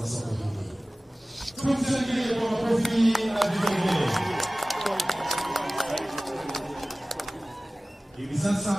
wa soko hili. Tumshangilie kwa makofi na vigelegele. Hivi sasa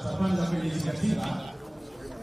atapanda kwenye katiba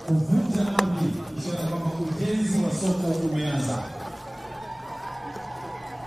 kuvunja amri, ishara kwamba ujenzi wa soko umeanza.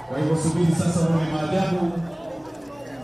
Kwa hivyo subiri sasa uone maajabu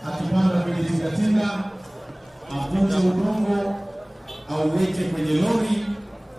akipanda kwenye tingatinga, avunje udongo auweke kwenye lori,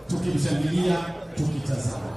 tukimshangilia tukitazama.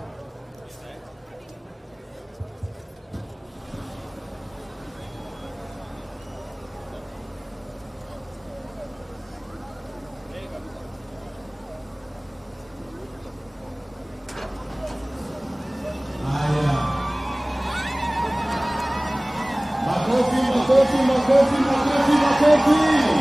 Makofi, makofi, makofi, makofi, makofi.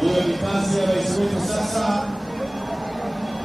Hiyo ni kazi ya rais wetu sasa.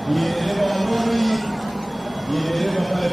Ni dereva wa lori, ni dereva pale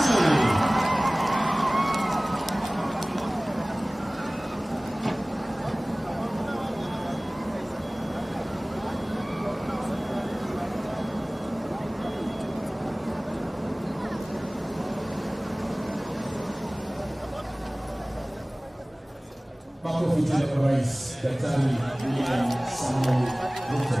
Tena kwa rais Daktari William Samoei Ruto.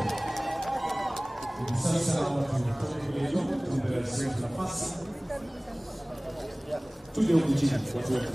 Hivi sasa watu kwenye jopo tumpe rais wetu nafasi, tuje huku chini watu wote.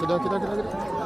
Kidogo kidogo kidogo.